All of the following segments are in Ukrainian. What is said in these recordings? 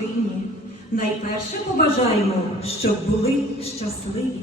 родині. Найперше побажаємо, щоб були щасливі.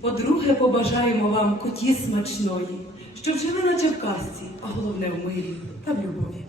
По-друге, побажаємо вам куті смачної, щоб жили наче в казці, а головне в мирі та в любові.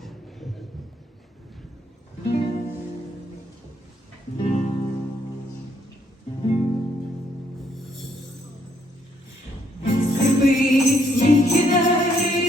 Скрипить сніг іде,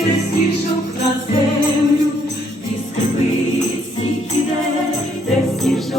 йде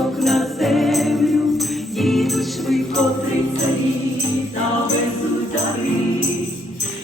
сніжок на землю, їдуть швидко три царі та везуть дари.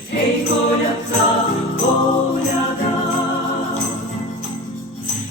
Гей, колядка, коляда,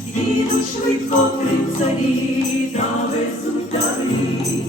їдуть швидко три царі та везуть дари.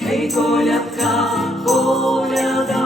Гей, колядка, коляда,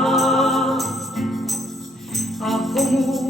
а кому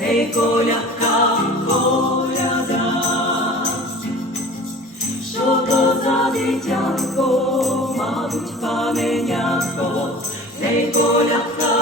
гей, колядка, коляда. Що то за дитятко, мабуть, гей, колядка.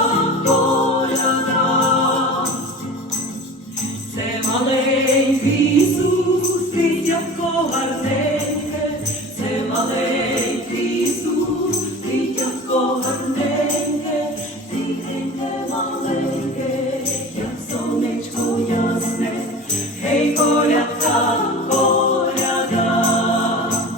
Це маленький Ісус, дитятко гарненьке,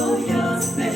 ясне,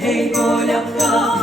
гей, колядка,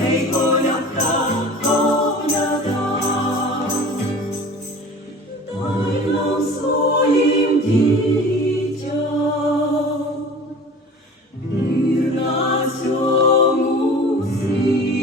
Гей, коляда, коляда, дай нам своїм дітям мир на цьому світі.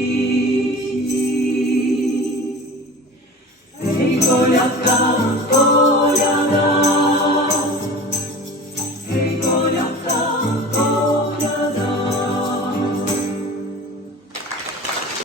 Гей, колядка, коляда, гей, коляда,